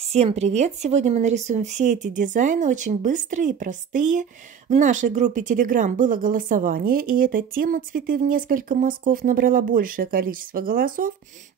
Всем привет! Сегодня мы нарисуем все эти дизайны, очень быстрые и простые. В нашей группе Telegram было голосование, и эта тема «Цветы в несколько мазков» набрала большее количество голосов.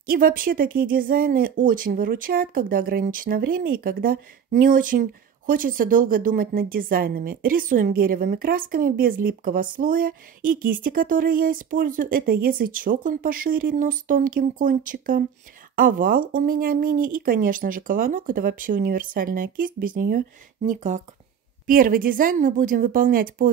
И вообще такие дизайны очень выручают, когда ограничено время и когда не очень хочется долго думать над дизайнами. Рисуем гелевыми красками без липкого слоя. И кисти, которые я использую, это язычок, он пошире, но с тонким кончиком овал у меня мини и, конечно же, колонок. Это вообще универсальная кисть, без нее никак. Первый дизайн мы будем выполнять по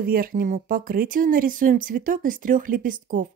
верхнему покрытию. Нарисуем цветок из трех лепестков.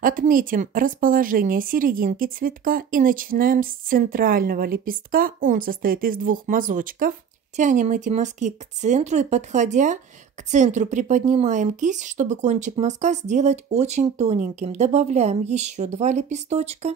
Отметим расположение серединки цветка и начинаем с центрального лепестка. Он состоит из двух мазочков. Тянем эти мазки к центру и, подходя к центру, приподнимаем кисть, чтобы кончик мазка сделать очень тоненьким. Добавляем еще два лепесточка.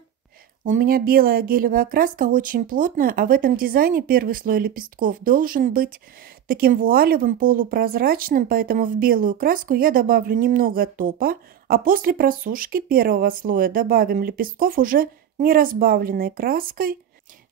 У меня белая гелевая краска очень плотная, а в этом дизайне первый слой лепестков должен быть таким вуалевым, полупрозрачным, поэтому в белую краску я добавлю немного топа, а после просушки первого слоя добавим лепестков уже не разбавленной краской.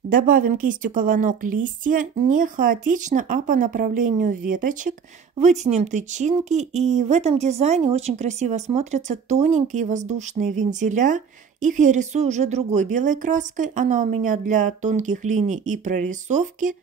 Добавим кистью колонок листья не хаотично, а по направлению веточек. Вытянем тычинки и в этом дизайне очень красиво смотрятся тоненькие воздушные вензеля их я рисую уже другой белой краской. Она у меня для тонких линий и прорисовки.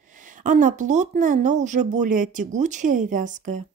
Она плотная, но уже более тягучая и вязкая.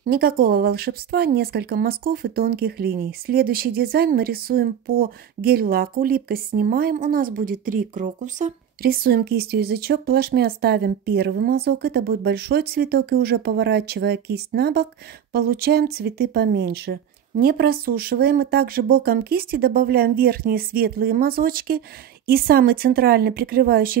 Никакого волшебства, несколько мазков и тонких линий. Следующий дизайн мы рисуем по гель-лаку. Липкость снимаем. У нас будет три крокуса. Рисуем кистью язычок, плашмя ставим первый мазок, это будет большой цветок, и уже поворачивая кисть на бок, получаем цветы поменьше. Не просушиваем и также боком кисти добавляем верхние светлые мазочки и самый центральный прикрывающий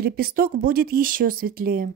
лепесток будет еще светлее.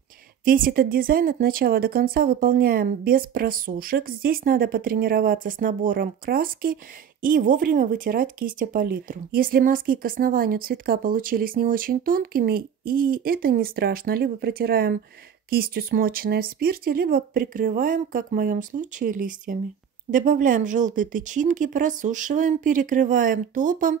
Весь этот дизайн от начала до конца выполняем без просушек. Здесь надо потренироваться с набором краски и вовремя вытирать кисть о палитру. Если мазки к основанию цветка получились не очень тонкими, и это не страшно, либо протираем кистью смоченной в спирте, либо прикрываем, как в моем случае, листьями. Добавляем желтые тычинки, просушиваем, перекрываем топом.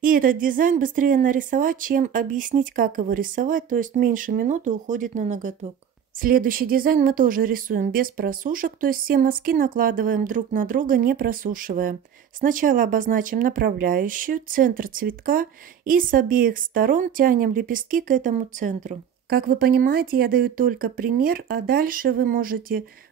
И этот дизайн быстрее нарисовать, чем объяснить, как его рисовать, то есть меньше минуты уходит на ноготок. Следующий дизайн мы тоже рисуем без просушек, то есть все мазки накладываем друг на друга, не просушивая. Сначала обозначим направляющую, центр цветка и с обеих сторон тянем лепестки к этому центру. Как вы понимаете, я даю только пример, а дальше вы можете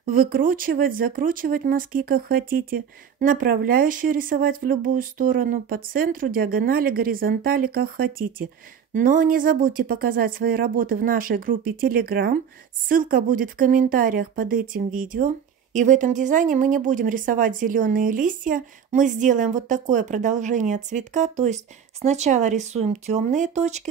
выкручивать, закручивать мазки, как хотите, направляющие рисовать в любую сторону, по центру, диагонали, горизонтали, как хотите. Но не забудьте показать свои работы в нашей группе Telegram. Ссылка будет в комментариях под этим видео. И в этом дизайне мы не будем рисовать зеленые листья, мы сделаем вот такое продолжение цветка, то есть сначала рисуем темные точки,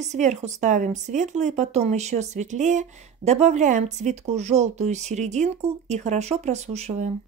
сверху ставим светлые, потом еще светлее, добавляем цветку желтую серединку и хорошо просушиваем.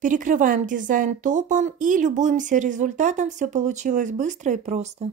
Перекрываем дизайн топом и любуемся результатом, все получилось быстро и просто.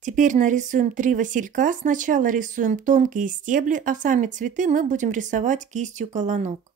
Теперь нарисуем три василька. Сначала рисуем тонкие стебли, а сами цветы мы будем рисовать кистью колонок.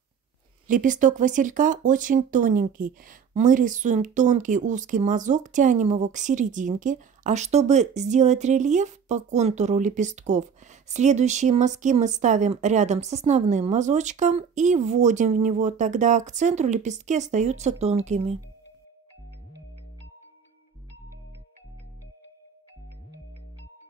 Лепесток василька очень тоненький. Мы рисуем тонкий узкий мазок, тянем его к серединке. А чтобы сделать рельеф по контуру лепестков, следующие мазки мы ставим рядом с основным мазочком и вводим в него. Тогда к центру лепестки остаются тонкими.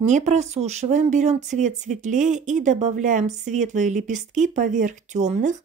Не просушиваем, берем цвет светлее и добавляем светлые лепестки поверх темных.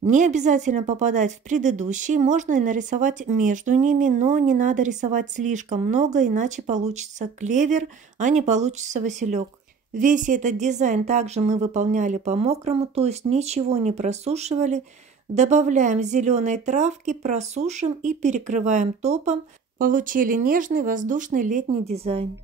Не обязательно попадать в предыдущие, можно и нарисовать между ними, но не надо рисовать слишком много, иначе получится клевер, а не получится василек. Весь этот дизайн также мы выполняли по мокрому, то есть ничего не просушивали. Добавляем зеленой травки, просушим и перекрываем топом. Получили нежный воздушный летний дизайн.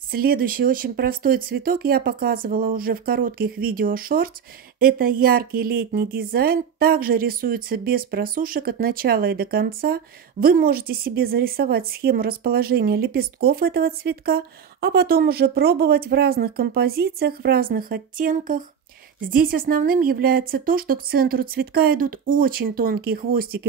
Следующий очень простой цветок я показывала уже в коротких видео шортс. Это яркий летний дизайн. Также рисуется без просушек от начала и до конца. Вы можете себе зарисовать схему расположения лепестков этого цветка, а потом уже пробовать в разных композициях, в разных оттенках. Здесь основным является то, что к центру цветка идут очень тонкие хвостики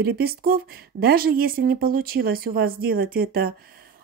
лепестков. Даже если не получилось у вас сделать это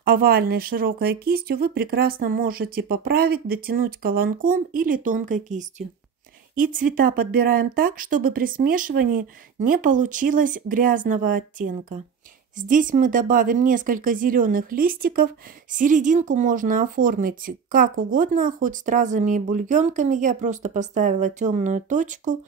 овальной широкой кистью, вы прекрасно можете поправить, дотянуть колонком или тонкой кистью. И цвета подбираем так, чтобы при смешивании не получилось грязного оттенка. Здесь мы добавим несколько зеленых листиков. Серединку можно оформить как угодно, хоть стразами и бульонками. Я просто поставила темную точку.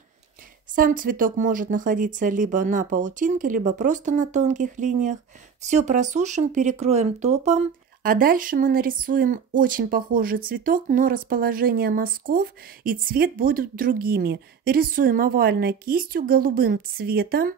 Сам цветок может находиться либо на паутинке, либо просто на тонких линиях. Все просушим, перекроем топом. А дальше мы нарисуем очень похожий цветок, но расположение мазков и цвет будут другими. Рисуем овальной кистью голубым цветом.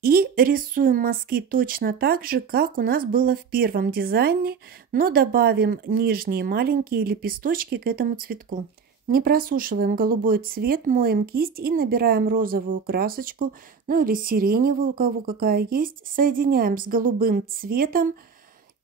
И рисуем мазки точно так же, как у нас было в первом дизайне, но добавим нижние маленькие лепесточки к этому цветку. Не просушиваем голубой цвет, моем кисть и набираем розовую красочку, ну или сиреневую, у кого какая есть. Соединяем с голубым цветом,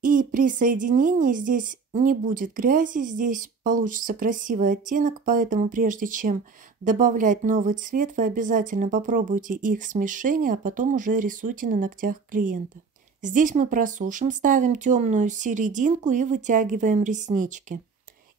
и при соединении здесь не будет грязи, здесь получится красивый оттенок, поэтому прежде чем добавлять новый цвет, вы обязательно попробуйте их смешение, а потом уже рисуйте на ногтях клиента. Здесь мы просушим, ставим темную серединку и вытягиваем реснички.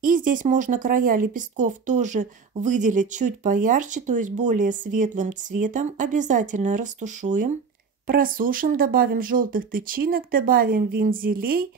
И здесь можно края лепестков тоже выделить чуть поярче, то есть более светлым цветом. Обязательно растушуем. Просушим, добавим желтых тычинок, добавим вензелей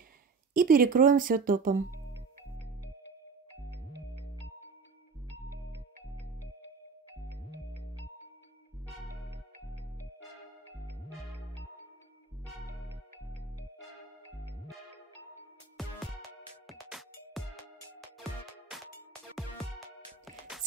и перекроем все топом.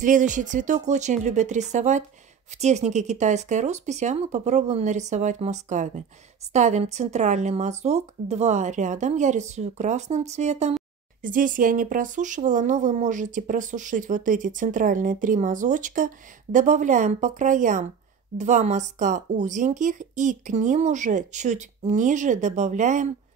Следующий цветок очень любят рисовать в технике китайской росписи, а мы попробуем нарисовать мазками. Ставим центральный мазок, два рядом, я рисую красным цветом. Здесь я не просушивала, но вы можете просушить вот эти центральные три мазочка. Добавляем по краям два мазка узеньких и к ним уже чуть ниже добавляем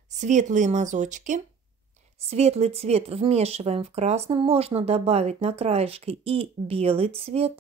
светлые мазочки. Светлый цвет вмешиваем в красным, можно добавить на краешке и белый цвет.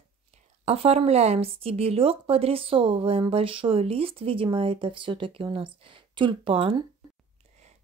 Оформляем стебелек, подрисовываем большой лист. Видимо, это все-таки у нас тюльпан.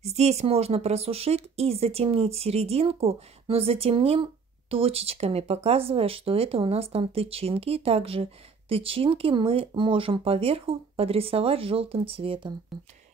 Здесь можно просушить и затемнить серединку, но затемним точечками, показывая, что это у нас там тычинки. И также тычинки мы можем поверху подрисовать желтым цветом.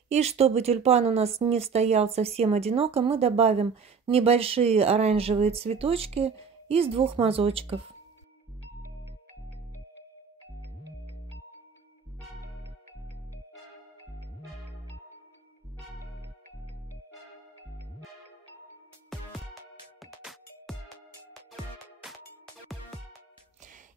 И чтобы тюльпан у нас не стоял совсем одиноко, мы добавим небольшие оранжевые цветочки из двух мазочков.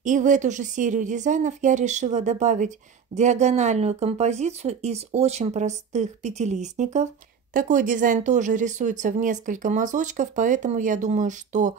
И в эту же серию дизайнов я решила добавить диагональную композицию из очень простых пятилистников. Такой дизайн тоже рисуется в несколько мазочков, поэтому я думаю, что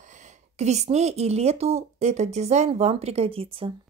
к весне и лету этот дизайн вам пригодится.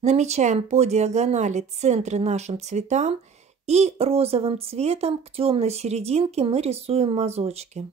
Намечаем по диагонали центры нашим цветам и розовым цветом к темной серединке мы рисуем мазочки.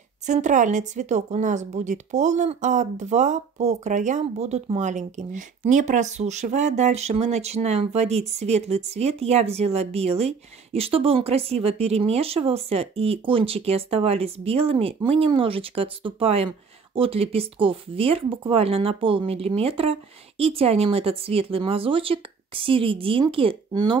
Центральный цветок у нас будет полным, а два по краям будут маленькими. Не просушивая, дальше мы начинаем вводить светлый цвет. Я взяла белый. И чтобы он красиво перемешивался и кончики оставались белыми, мы немножечко отступаем от лепестков вверх, буквально на полмиллиметра, и тянем этот светлый мазочек к серединке, но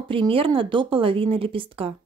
примерно до половины лепестка.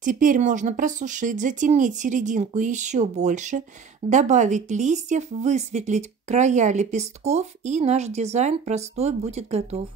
Теперь можно просушить, затемнить серединку еще больше, добавить листьев, высветлить края лепестков и наш дизайн простой будет готов.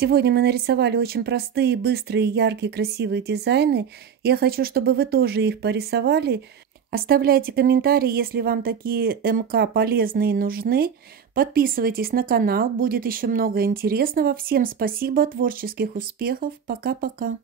Сегодня мы нарисовали очень простые, быстрые, яркие, красивые дизайны. Я хочу, чтобы вы тоже их порисовали. Оставляйте комментарии, если вам такие МК полезные и нужны. Подписывайтесь на канал, будет еще много интересного. Всем спасибо, творческих успехов. Пока-пока.